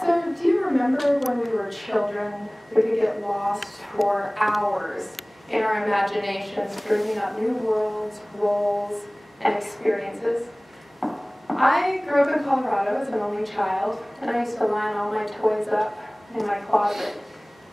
So, do you remember when we were children, we could get lost for hours in our imaginations, dreaming up new worlds, roles, and experiences? I grew up in Colorado as an only child, and I used to line all my toys up in my closet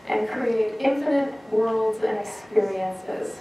and create infinite worlds and experiences.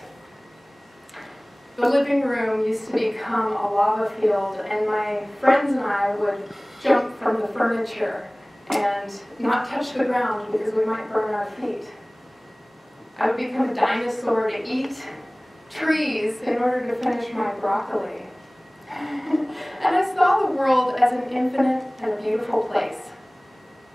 The living room used to become a lava field, and my friends and I would jump from the furniture and not touch the ground because we might burn our feet. I would become a dinosaur to eat trees in order to finish my broccoli. and I saw the world as an infinite and beautiful place.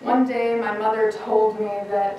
One day my mother told me that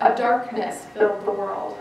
a darkness filled the world.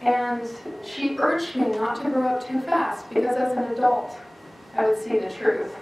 And she urged me not to grow up too fast because as an adult, I would see the truth.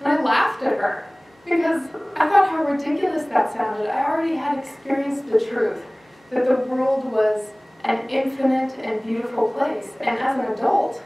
And I laughed at her because I thought how ridiculous that sounded. I already had experienced the truth, that the world was an infinite and beautiful place. And as an adult,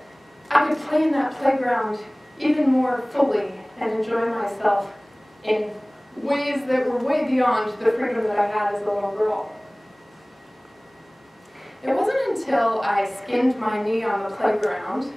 I could play in that playground even more fully and enjoy myself in ways that were way beyond the freedom that I had as a little girl. It wasn't until I skinned my knee on the playground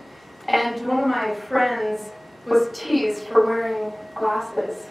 and one of my friends was teased for wearing glasses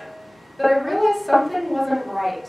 that I realized something wasn't right.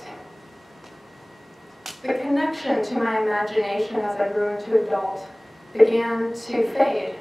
The connection to my imagination as I grew into adult began to fade,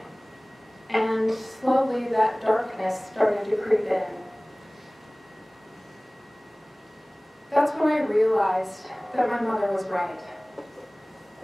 and slowly that darkness started to creep in. That's when I realized that my mother was right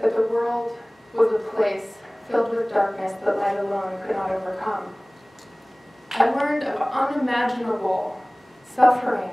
that the world was a place filled with darkness that light alone could not overcome. I learned of unimaginable suffering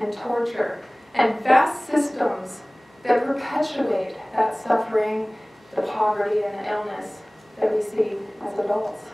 and torture and vast systems that perpetuate that suffering, the poverty, and the illness that we see as adults.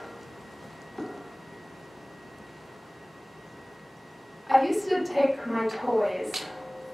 I used to take my toys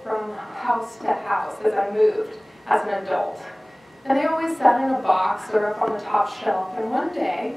from house to house as I moved as an adult. And they always sat in a box or up on the top shelf. And one day,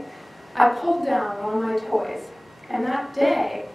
I pulled down one of my toys. And that day,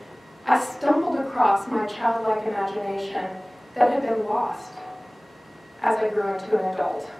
I stumbled across my childlike imagination that had been lost as I grew into an adult.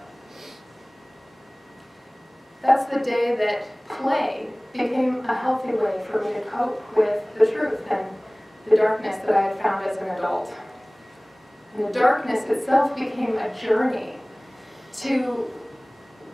That's the day that play became a healthy way for me to cope with the truth and the darkness that I had found as an adult. And the darkness itself became a journey to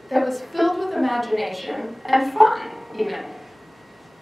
that was filled with imagination and fun, even.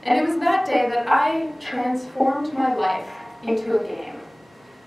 And it was that day that I transformed my life into a game.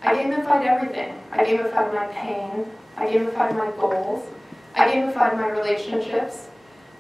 I gamified everything. I gamified my pain. I gamified my goals. I gamified my relationships.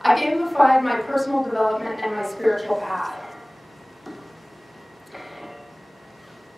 I gamified my personal development and my spiritual path.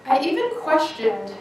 I even questioned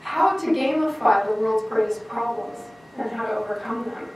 how to gamify the world's greatest problems and how to overcome them.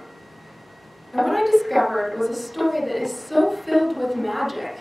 And what I discovered was a story that is so filled with magic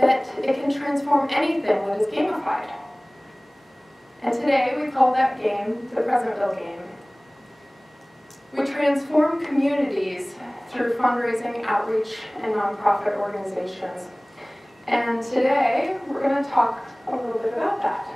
that it can transform anything that is gamified. And today we call that game the Presentville game. We transform communities through fundraising, outreach, and nonprofit organizations. And today we're going to talk a little bit about that.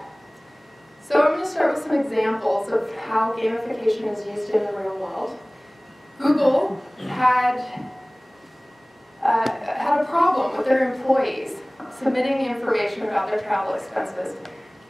So I'm going to start with some examples of how gamification is used in the real world. Google had, uh, had a problem with their employees submitting information about their travel expenses.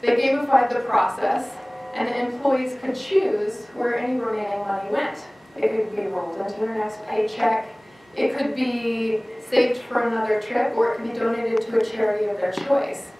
They gamified the process, and the employees could choose where any remaining money went. It could be rolled into their next paycheck, it could be saved for another trip, or it could be donated to a charity of their choice.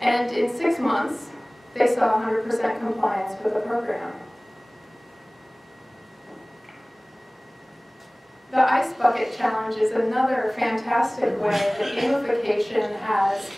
And in six months, they saw 100% compliance with the program. The Ice Bucket Challenge is another fantastic way that gamification has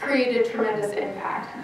created tremendous impact.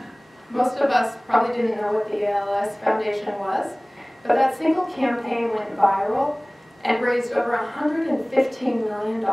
Most of us probably didn't know what the ALS Foundation was, but that single campaign went viral and raised over $115 million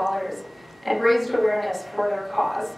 and raised awareness for their cause.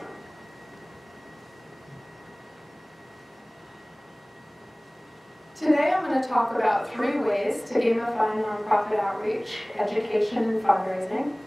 Today I'm going to talk about three ways to gamify nonprofit outreach, education, and fundraising.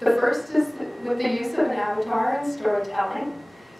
The first is with the use of an avatar and storytelling.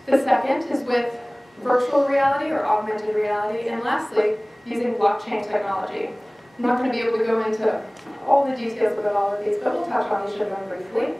The second is with virtual reality or augmented reality, and lastly, using blockchain technology. I'm not going to be able to go into all the details about all of these, but we'll touch on each of them briefly.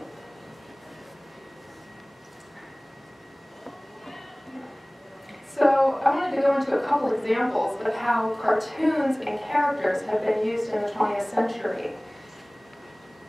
So I wanted to go into a couple examples of how cartoons and characters have been used in the 20th century.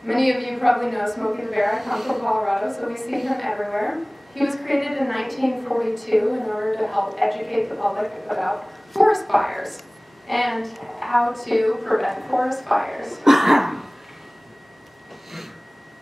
Many of you probably know Smokey the Bear. I come from Colorado, so we see him everywhere. He was created in 1942 in order to help educate the public about forest fires and how to prevent forest fires.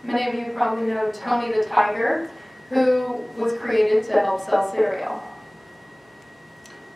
Many of you probably know Tony the Tiger, who was created to help sell cereal.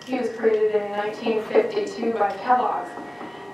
He was created in 1952 by Kellogg's.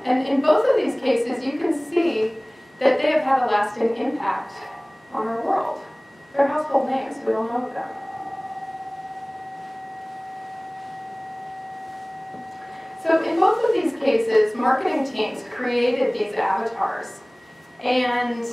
And in both of these cases, you can see that they have had a lasting impact on our world. They're household names, we all know them. So in both of these cases, marketing teams created these avatars. And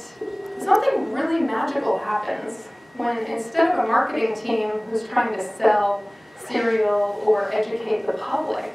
something really magical happens when instead of a marketing team who's trying to sell cereal or educate the public,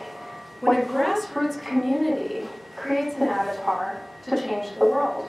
when a grassroots community creates an avatar to change the world.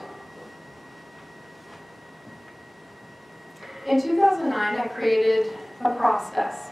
In 2009, I created a process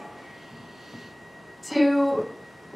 to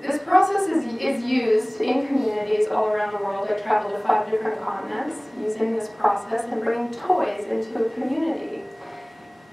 this process is, is used in communities all around the world. I traveled to five different continents using this process and bringing toys into a community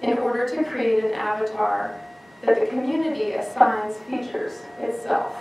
in order to create an avatar that the community assigns features itself.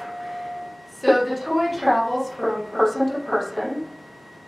So the toy travels from person to person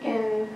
in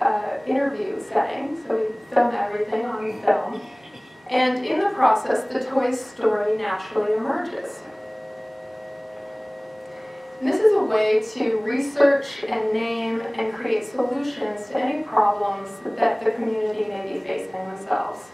uh, interview setting, so we film everything on film. And in the process, the toy's story naturally emerges. And this is a way to research and name and create solutions to any problems that the community may be facing themselves.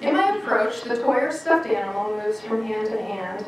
In my approach, the toy or stuffed animal moves from hand to hand,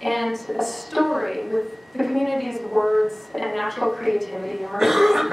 and a story with the community's words and natural creativity emerges.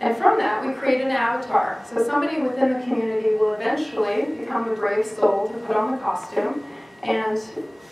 And from that, we create an avatar. So somebody within the community will eventually become a brave soul to put on the costume and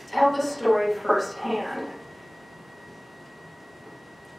tell the story firsthand.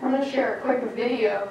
I'm going to share a quick video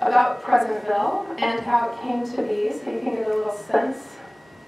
about Presentville and how it came to be so you can get a little sense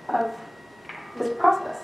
of this process.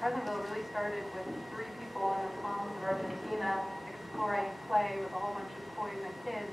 Presentville really started with three people in the slums of Argentina exploring play with a whole bunch of toys and kids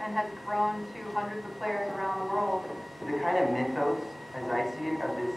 and has grown to hundreds of players around the world. The kind of mythos, as I see it, of this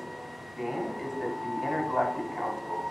game is that the Intergalactic Council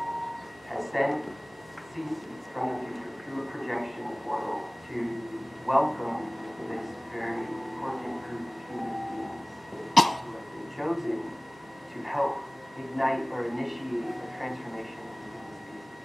has sent CCs from the future through a projection portal to welcome this very important group of human beings who have been chosen to help ignite or initiate a transformation in human species.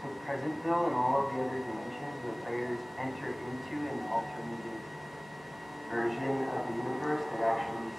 So Presentville and all of the other dimensions where players enter into an alternative version of the universe that actually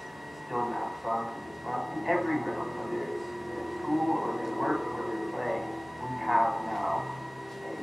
still maps onto this one in every realm, whether it's their school or their work or their play, we have now a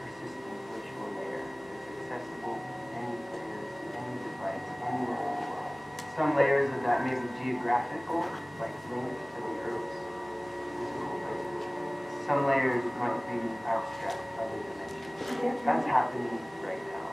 persistent virtual layer that's accessible to any player, to any device, anywhere. Some layers of that may be geographical, like linked to the Earth's physical places. Some layers might be abstract, other dimensions. That's happening right now.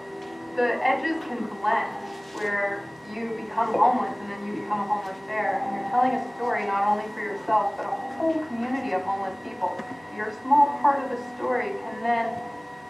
The edges can blend where you become homeless and then you become a homeless bear and you're telling a story not only for yourself but a whole community of homeless people. Your small part of the story can then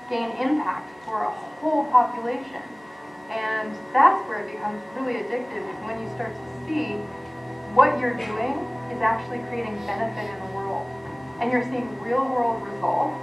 gain impact for a whole population. And that's where it becomes really addictive is when you start to see what you're doing is actually creating benefit in the world. And you're seeing real world results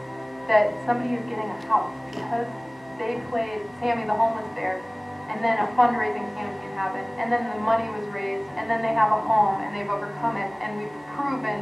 that somebody is getting a house because they played Sammy the homeless bear and then a fundraising campaign happened and then the money was raised and then they have a home and they've overcome it and we've proven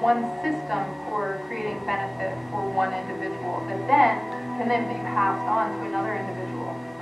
one system for creating benefit for one individual that then can then be passed on to another individual.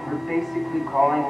We're basically calling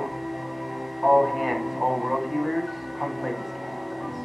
all hands, all world healers, come play this game with us.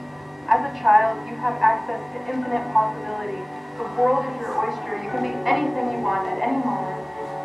As a child, you have access to infinite possibility. The world is your oyster. You can be anything you want at any moment.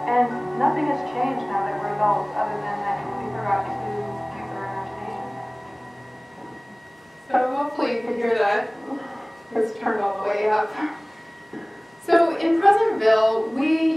And nothing has changed now that we're adults other than that we forgot to use our imagination. So hopefully you can hear that. It's turned all the way up. So in Pleasantville, we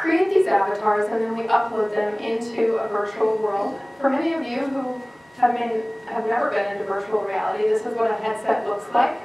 create these avatars and then we upload them into a virtual world. For many of you who have, been, have never been into virtual reality, this is what a headset looks like.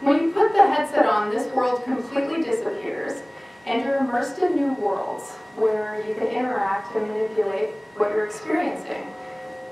When you put the headset on, this world completely disappears and you're immersed in new worlds where you can interact and manipulate what you're experiencing.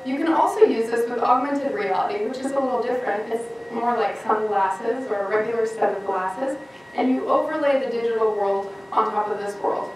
You can also use this with augmented reality, which is a little different. It's more like sunglasses or a regular set of glasses, and you overlay the digital world on top of this world.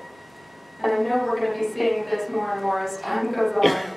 And I know we're going to be seeing this more and more as time goes on.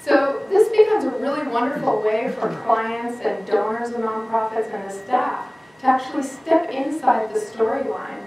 So this becomes a really wonderful way for clients and donors of nonprofits and the staff to actually step inside the storyline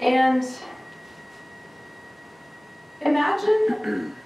and imagine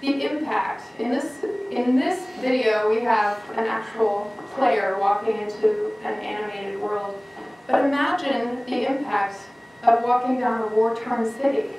the impact. In this, in this video, we have an actual player walking into an animated world. But imagine the impact of walking down a war-torn city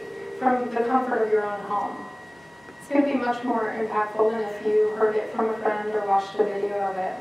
from the comfort of your own home. It's going to be much more impactful than if you heard it from a friend or watched a video of it.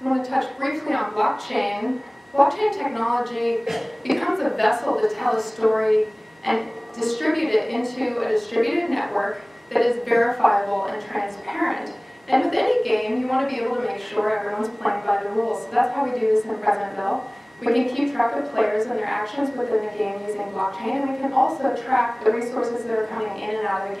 I want to touch briefly on blockchain. Blockchain technology becomes a vessel to tell a story and distribute it into a distributed network that is verifiable and transparent. And with any game, you want to be able to make sure everyone's playing by the rules. So that's how we do this in Pleasantville. We can keep track of players and their actions within the game using blockchain, and we can also track the resources that are coming in and out of the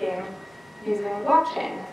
game using blockchain.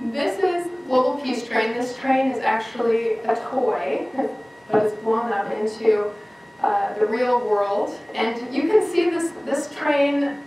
This is Global Peace Train. This train is actually a toy, but it's blown up into uh, the real world. And you can see this, this train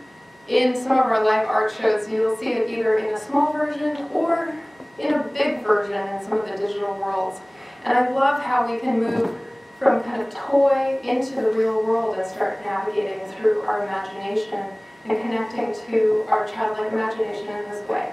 in some of our live art shows. You'll see it either in a small version or in a big version in some of the digital worlds. And I love how we can move from kind of toy into the real world and start navigating through our imagination and connecting to our childlike imagination in this way.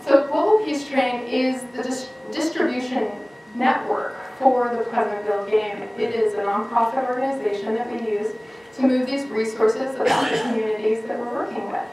So Global Peace Train is the dis distribution network for the Pleasantville game. It is a nonprofit organization that we use to move these resources about the communities that we're working with.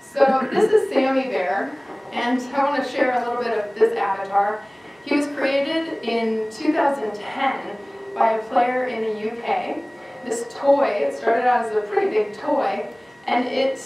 So this is Sammy Bear, and I want to share a little bit of this avatar. He was created in 2010 by a player in the UK. This toy, it started out as a pretty big toy, and it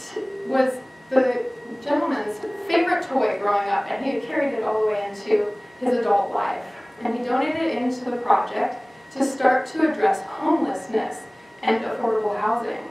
was the gentleman's favorite toy growing up, and he had carried it all the way into his adult life. And he donated it into the project to start to address homelessness and affordable housing.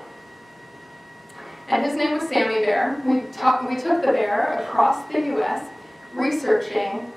And his name was Sammy Bear. We, we took the bear across the U.S. researching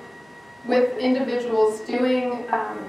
with individuals doing, um,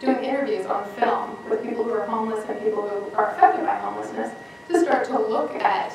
doing interviews on film with people who are homeless and people who are affected by homelessness to start to look at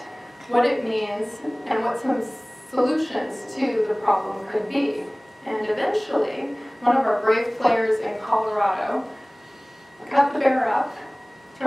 what it means and what some solutions to the problem could be. And eventually, one of our brave players in Colorado cut the bear up,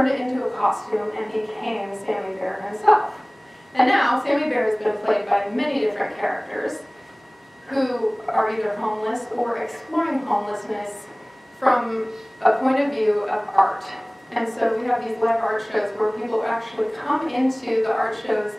turned it into a costume, and became Sammy Bear himself. And now, Sammy Bear has been played by many different characters who are either homeless or exploring homelessness from a point of view of art. And so we have these live art shows where people actually come into the art shows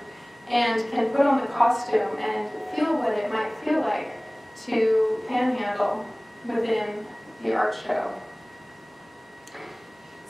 and can put on the costume and feel what it might feel like to panhandle within the art show.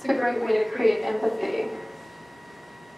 It's a great way to create empathy.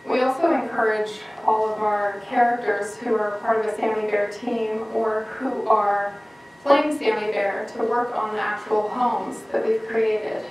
We also encourage all of our characters who are part of a Sammy Bear team or who are playing Sammy Bear to work on the actual homes that we've created.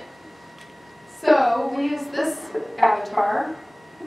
So we use this avatar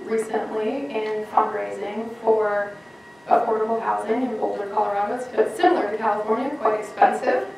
recently in fundraising for affordable housing in Boulder, Colorado. It's similar to California, quite expensive.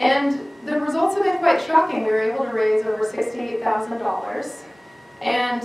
And the results have been quite shocking. We were able to raise over $68,000 and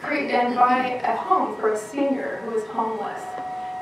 create and buy a home for a senior who was homeless.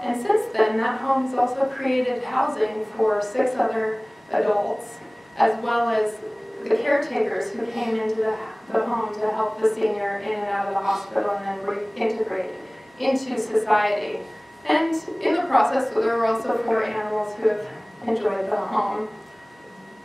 And since then, that home has also created housing for six other adults, as well as the caretakers who came into the, the home to help the senior in and out of the hospital and then reintegrate into society. And in the process, there were also four animals who have enjoyed the home.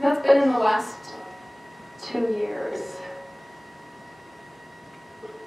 That's been in the last two years.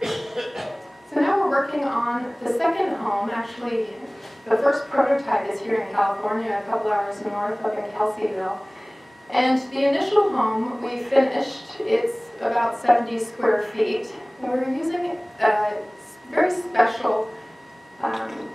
So now we're working on the second home. Actually, The first prototype is here in California, a couple hours north up in Kelseyville. And the initial home, we finished, it's about 70 square feet. Were using a very special, um,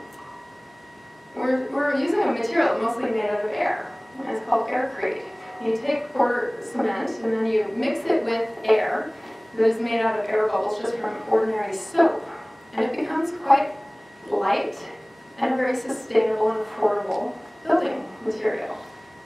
we're, we're using a material mostly made out of air. It's called aircrete. You take quarter cement and then you mix it with air that is made out of air bubbles just from ordinary soap. And it becomes quite light and a very sustainable and affordable building material.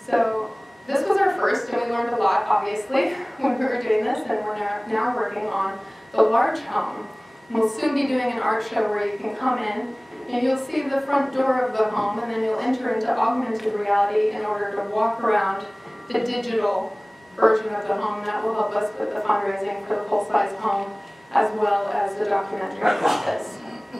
So this was our first, and we learned a lot, obviously, when we were doing this, and we're now working on the large home. We'll soon be doing an art show where you can come in and you'll see the front door of the home, and then you'll enter into augmented reality in order to walk around the digital version of the home. That will help us with the fundraising for the full-size home, as well as the documentary about this.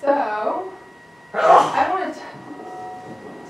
So, I want to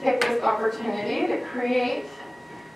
take this opportunity to create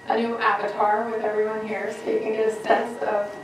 a new avatar with everyone here so you can get a sense of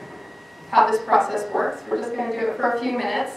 how this process works. We're just going to do it for a few minutes.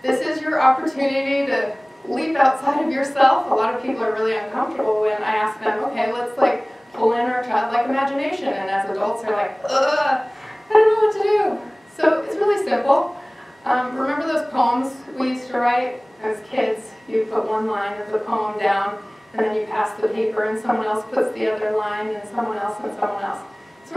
This is your opportunity to leap outside of yourself. A lot of people are really uncomfortable when I ask them, okay, let's like pull in our childlike imagination. And as adults, they're like, ugh, I don't know what to do. So it's really simple. Um, remember those poems we used to write as kids? You put one line of the poem down, and then you pass the paper, and someone else puts the other line, and someone else, and someone else. So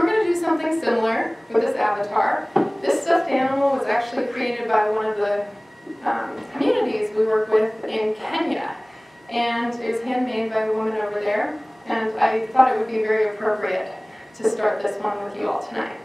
we're going to do something similar with this avatar. This stuffed animal was actually created by one of the um, communities we work with in Kenya. And it was handmade by a woman over there. And I thought it would be very appropriate to start this one with you all tonight.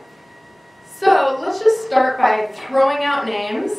So let's just start by throwing out names.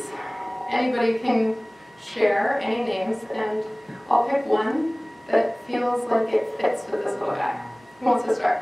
Anybody can share any names, and I'll pick one that feels like it fits with this little guy. Who wants to start?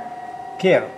Piero.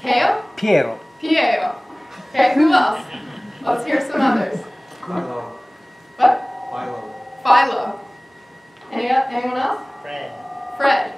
Kale? Piero. Piero. Okay, who else? Let's hear some others. Philo. What? Philo. Philo. Any, anyone else? Fred. Fred.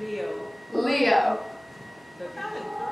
Leo. Leo. The kind of girl.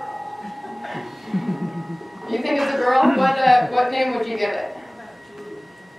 You think it's a girl? What, uh, what name would you give it?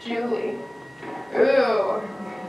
Julie. Ooh.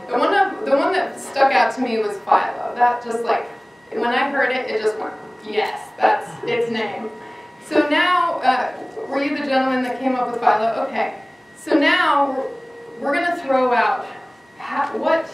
The one, that, the one that stuck out to me was Philo. That just like, when I heard it, it just went, yes, that's its name. So now, uh, were you the gentleman that came up with Philo? Okay. So now, we're, going to throw out how, what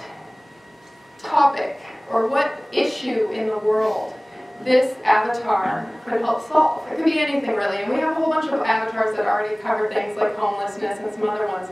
topic or what issue in the world this avatar could help solve. It could be anything really, and we have a whole bunch of avatars that already cover things like homelessness and some other ones.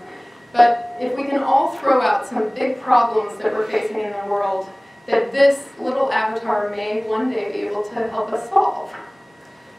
But if we can all throw out some big problems that we're facing in the world that this little avatar may one day be able to help us solve.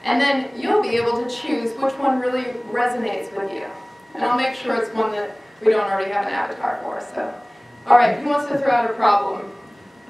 And then you'll be able to choose which one really resonates with you. And I'll make sure it's one that we don't already have an avatar for. So, all right, who wants to throw out a problem?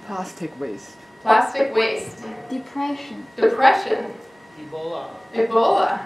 Plastic waste. Plastic waste, Depression. depression, Ebola. Ebola.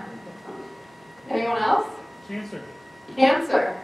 Anyone else? Cancer, Cancer.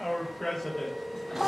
our president. Our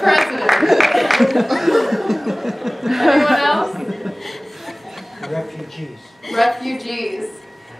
president. Anyone else? Refugees. Refugees.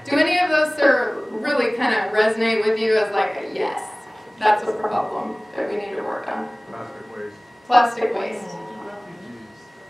Do any of those sir, really kind of resonate with you as like a yes? That's a problem that we need to work on. Plastic waste. Plastic waste.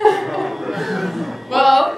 Well,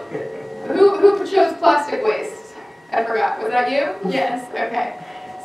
who, who chose plastic waste? I forgot. Was that you? Yes. Okay.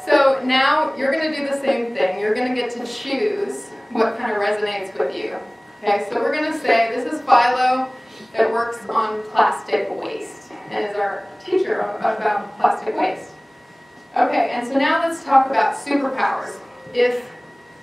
So now you're going to do the same thing. You're going to get to choose what kind of resonates with you. Okay, so we're going to say this is Philo that works on plastic waste and is our teacher about plastic waste. Okay, and so now let's talk about superpowers. If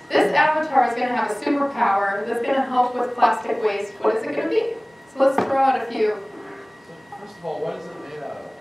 this avatar is going to have a superpower that's going to help with plastic waste, what is it going to be? So let's throw out a few. So first of all, what is it made out of?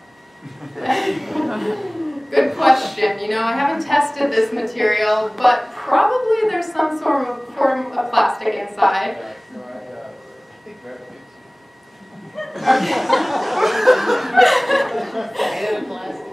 Good question. You know, I haven't tested this material, but probably there's some sort of form of plastic inside. Yeah, so I, uh, I think refugees.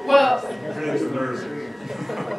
Well,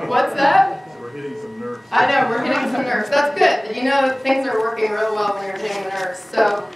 what's that? We're hitting some nerves. I know, we're hitting some nerves. That's good. You know, things are working real well when you're hitting the nerves. So,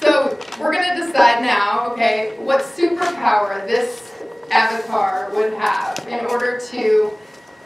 so we're going to decide now, okay, what superpower this avatar would have in order to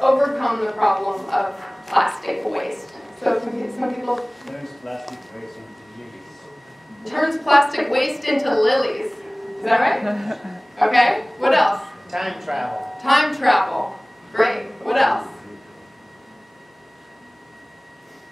overcome the problem of plastic waste. So some pe- some people Turns plastic waste. Turns plastic waste into lilies. Is that right? Okay, what else? Time travel. Time travel. Great. What else?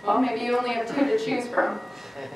Well, maybe you only have two to choose from,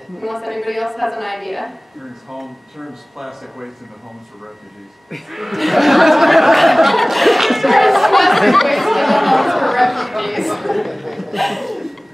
unless anybody else has an idea. Turns home, turns plastic waste into homes for refugees. Turns plastic waste into homes for refugees.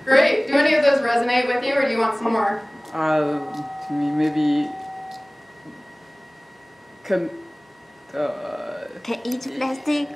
Great. Do any of those resonate with you, or do you want some more? Um, to me, maybe can uh, Can eat plastic.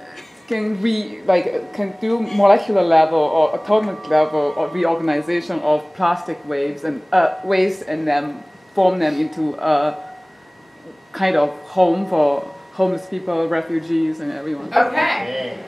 can we like can do molecular level or atomic level or reorganization of plastic waves and uh, waste and then form them into a kind of home for homeless people, refugees, and everyone. Okay.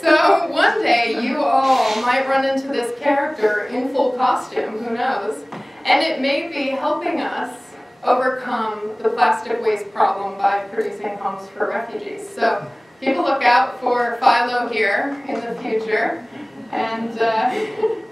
So one day you all might run into this character in full costume, who knows? And it may be helping us overcome the plastic waste problem by producing homes for refugees. So keep a lookout for Philo here in the future. And uh,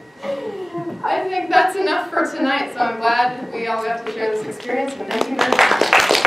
I think that's enough for tonight, so I'm glad we all got to share this experience, and thank you very much.